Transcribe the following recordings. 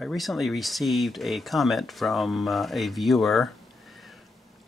I recently received a comment from uh, a viewer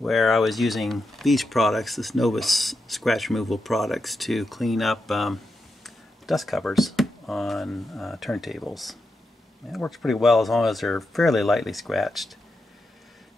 where I was using these products, this Novus scratch removal products, to clean up um, dust covers on uh, turntables. And it works pretty well as long as they're fairly lightly scratched.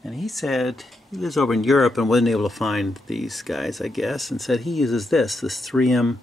And he said he lives over in Europe and wasn't able to find these guys, I guess, and said he uses this, this 3M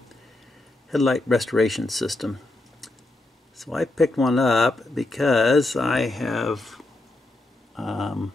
headlight restoration system. So I picked one up because I have um,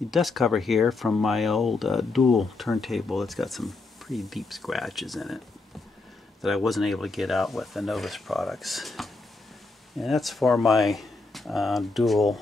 a dust cover here from my old uh, dual turntable. It's got some pretty deep scratches in it that I wasn't able to get out with the Novus products. And that's for my uh, dual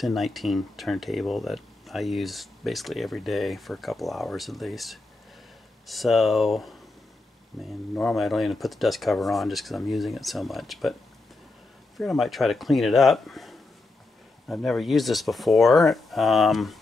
1019 turntable that I use basically every day for a couple hours at least. So, I mean, normally I don't even put the dust cover on just because I'm using it so much, but figured I might try to clean it up. I've never used this before, um,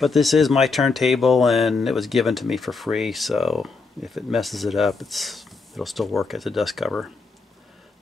but this is my turntable and it was given to me for free, so if it messes it up, it's it'll still work as a dust cover.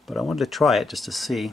But I wanted to try it just to see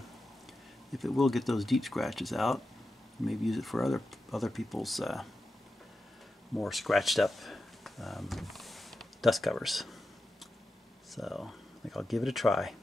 if it will get those deep scratches out. Maybe use it for other other people's uh, more scratched up um, dust covers. So I think I'll give it a try.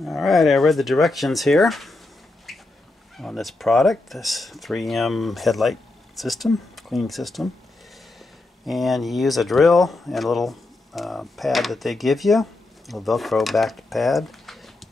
Alright, I read the directions here on this product, this 3M headlight system, cleaning system. And you use a drill and a little uh, pad that they give you, a little Velcro backed pad.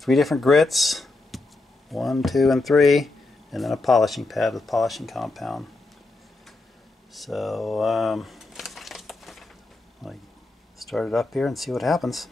Three different grits, one, two, and three, and then a polishing pad with polishing compound. So, um, I'll start it up here and see what happens.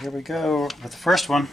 Here we go with the first one.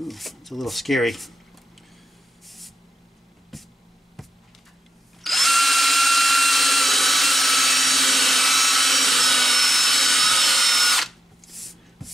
Ooh, it's a little scary.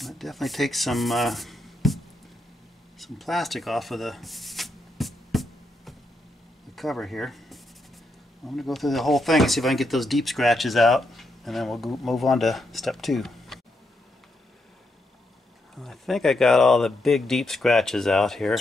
That definitely takes some uh, some plastic off of the, the cover here. I'm going to go through the whole thing and see if I can get those deep scratches out and then we'll move on to step two. I think I got all the big deep scratches out here.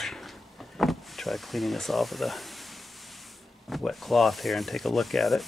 Try cleaning this off with a wet cloth here and take a look at it.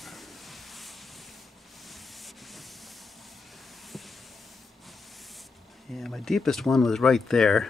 Yeah, my deepest one was right there.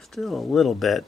Still a little bit.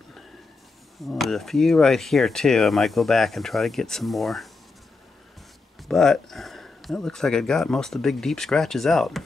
Well, there's a few right here too. I might go back and try to get some more. But that looks like I got most of the big deep scratches out.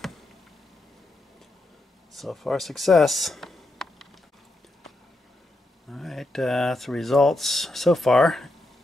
So far success. Alright, uh, that's the results so far.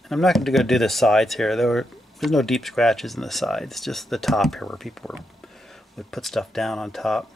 And I'm not going to go do the sides here. There were, there's no deep scratches in the sides, just the top here where people were, would put stuff down on top.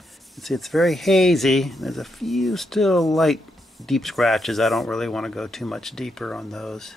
You can see it's very hazy. There's a few still light deep scratches. I don't really want to go too much deeper on those.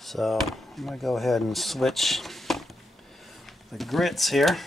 So I'm going to go ahead and switch the grits here.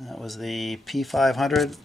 That was the P500.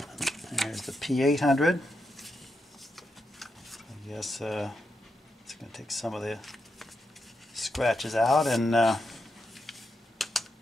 There's the P800. I guess uh, it's going to take some of the scratches out and uh,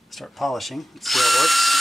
start polishing. Let's see how it works.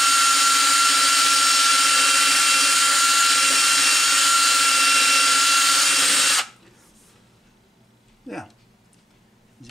Yeah,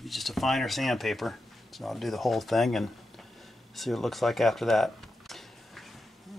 just a finer sandpaper. So I'll do the whole thing and see what it looks like after that.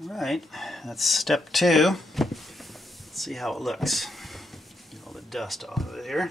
Alright, that's step two. Let's see how it looks. Get all the dust off of it here.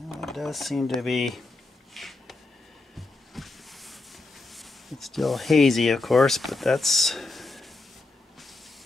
Well, it does seem to be it's still hazy of course, but that's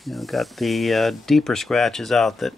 you know got the uh, deeper scratches out that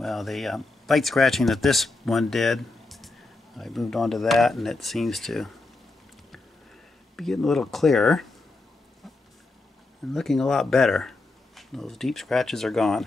well the um, bite scratching that this one did I moved on to that and it seems to be getting a little clearer and looking a lot better. Those deep scratches are gone.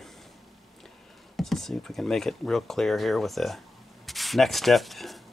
let's see if we can make it real clear here with the next step,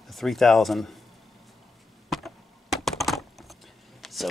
the 3000. So,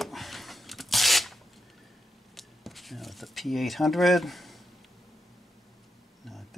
now with the P800, I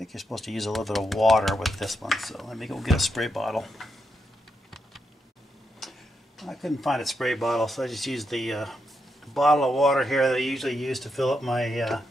think you're supposed to use a little bit of water with this one, so let me go get a spray bottle. I couldn't find a spray bottle, so I just used the uh, bottle of water here that I usually use to fill up my uh,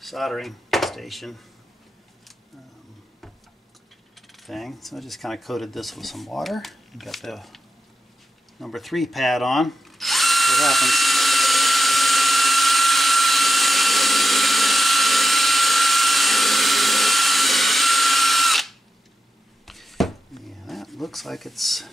soldering station um, thing. So I just kind of coated this with some water. Got the number three pad on. What happens? Yeah, that looks like it's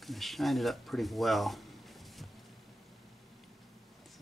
going to shine it up pretty well.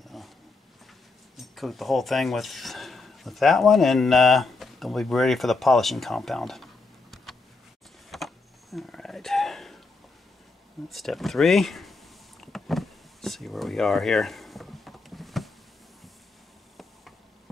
So, coat the whole thing with with that one, and uh, then we'll be ready for the polishing compound. All right, step three. Let's see where we are here.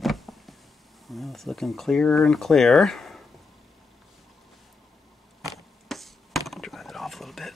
Well, it's looking clearer and clearer. Dry that off a little bit.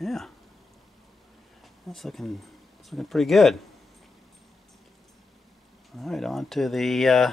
Yeah, that's looking that's looking pretty good. All right, on to the uh,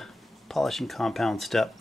polishing compound step.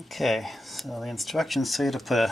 Okay, so the instructions say to put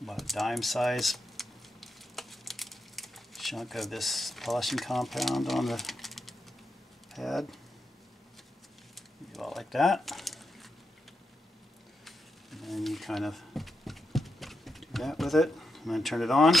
about a dime size chunk of this polishing compound on the pad. Do all like that. And you kind of do that with it, and then turn it on.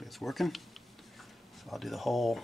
It's working. So I'll do the whole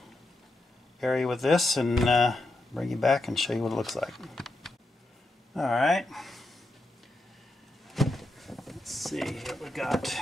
area with this and uh, bring you back and show you what it looks like. Alright. Let's see what we got.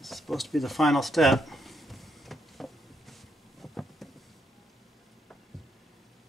Is supposed to be the final step.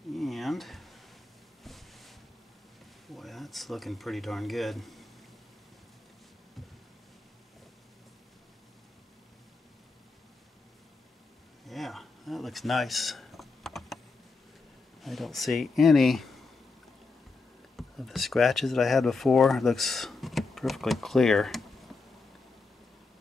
And boy, that's looking pretty darn good. Yeah, that looks nice. I don't see any of the scratches that I had before. It looks perfectly clear.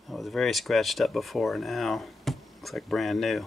I was very scratched up before now. Looks like brand new.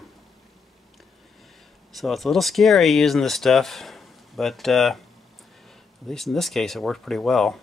So it's a little scary using this stuff, but uh, at least in this case it worked pretty well.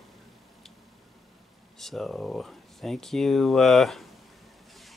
So thank you uh,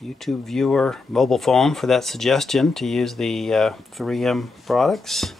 YouTube viewer mobile phone for that suggestion to use the uh, 3M products.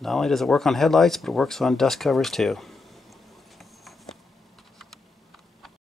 Not only does it work on headlights, but it works on dust covers too.